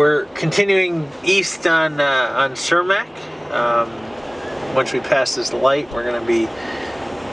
we're continuing east on uh, on Cermak. Um, once we pass this light, we're going to be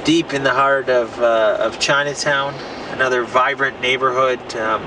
deep in the heart of uh, of Chinatown, another vibrant neighborhood, um,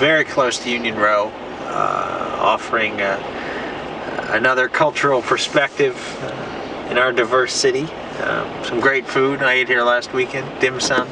very close to Union Row, uh, offering uh, another cultural perspective uh, in our diverse city. Um, some great food. I ate here last weekend, dim sum.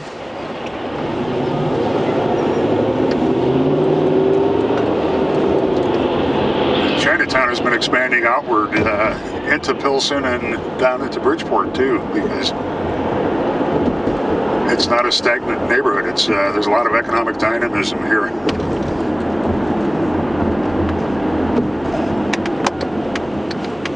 Chinatown has been expanding outward uh, into Pilsen and down into Bridgeport too, because it's not a stagnant neighborhood. It's uh, there's a lot of economic dynamism here.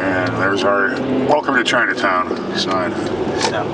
And there's our welcome to Chinatown sign. So,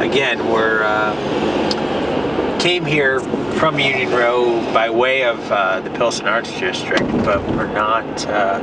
again, we're uh, came here from Union Row by way of uh, the Pilsen Arts District, but we're not uh,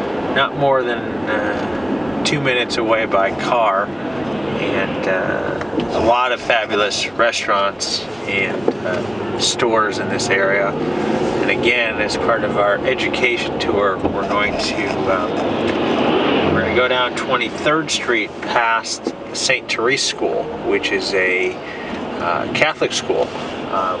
not more than uh, two minutes away by car, and uh, a lot of fabulous restaurants and uh, stores in this area. And again, as part of our education tour, we're going to um, we're going to go down 23rd Street past St. Therese School, which is a uh, Catholic school um,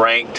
ranked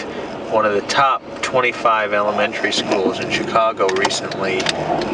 one of the top 25 elementary schools in Chicago recently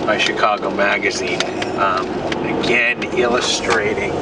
by Chicago Magazine. Um, again, illustrating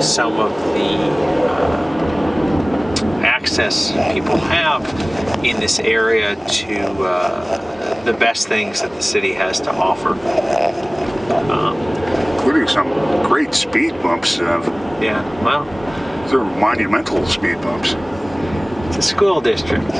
some of the uh, access people have in this area to uh, the best things that the city has to offer. Um, including some great speed bumps. Uh, yeah, well, they're monumental speed bumps. It's a school district.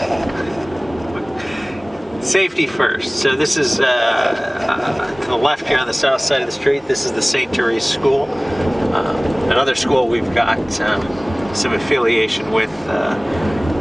Safety first. So this is uh, uh, to the left here on the south side of the street. This is the St. Therese School. Uh, another school we've got um, some affiliation with. Uh,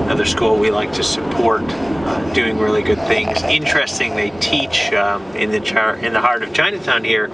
another school we like to support, uh, doing really good things. Interesting, they teach um, in the in the heart of Chinatown here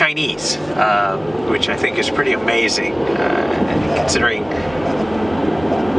Chinese, uh, which I think is pretty amazing, uh, considering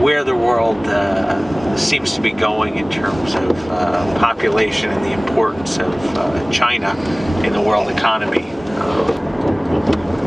where the world uh, seems to be going in terms of uh, population and the importance of uh, China in the world economy.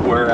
we're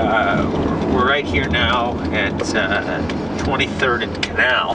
we're right here now at 23rd and Canal.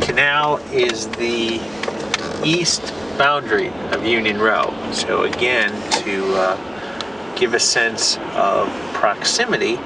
Canal is the east boundary of Union Row. So again, to uh, give a sense of proximity,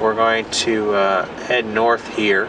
we're going to uh, head north here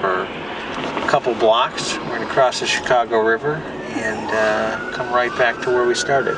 for a couple blocks. We're going to cross the Chicago River and uh, come right back to where we started.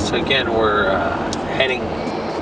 So again, we're uh, heading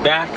back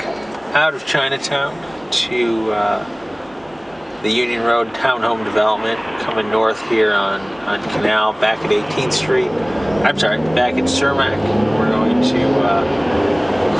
out of Chinatown to uh, the Union Row Townhome Development, coming north here on, on Canal, back at 18th Street. I'm sorry, back at Cermak. We're going to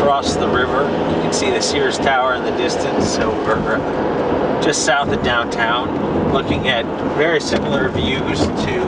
uh, cross the river. You can see the Sears Tower in the distance, so we're uh, just south of downtown, looking at very similar views to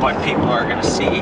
what people are going to see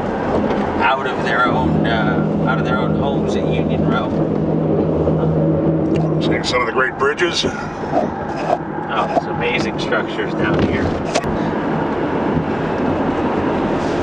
out of their own uh, out of their own homes at Union Row. Seeing some of the great bridges. Oh, there's amazing structures down here.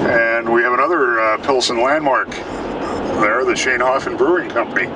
And we have another uh, Pilsen landmark there, the Schoenhofen Brewing Company,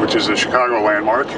which is a Chicago landmark,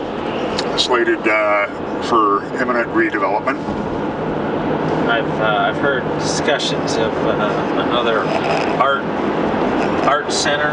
slated uh, for imminent redevelopment. I've uh, I've heard discussions of uh, another art art center.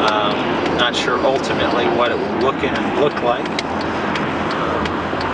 Um, not sure ultimately what it would look and look like.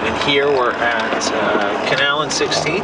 And here we're at uh, Canal and 16th,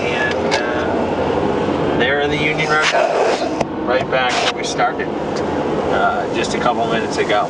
and uh, there are the Union Row right back where we started uh, just a couple minutes ago.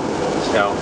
So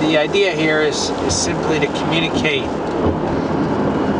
the idea here is, is simply to communicate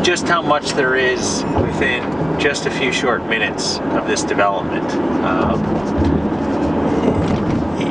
just how much there is within just a few short minutes of this development. Um,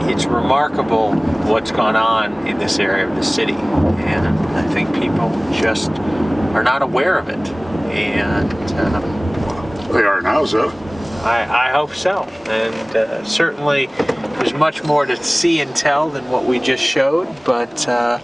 it's remarkable what's gone on in this area of the city, and I think people just are not aware of it. And um, they are now, so. I, I hope so. And uh, certainly, there's much more to see and tell than what we just showed. But uh,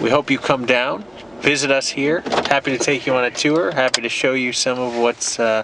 we hope you come down, visit us here. Happy to take you on a tour. Happy to show you some of what's uh,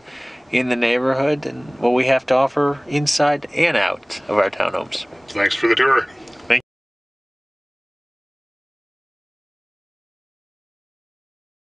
in the neighborhood and what we have to offer inside and out of our townhomes. Thanks for the tour.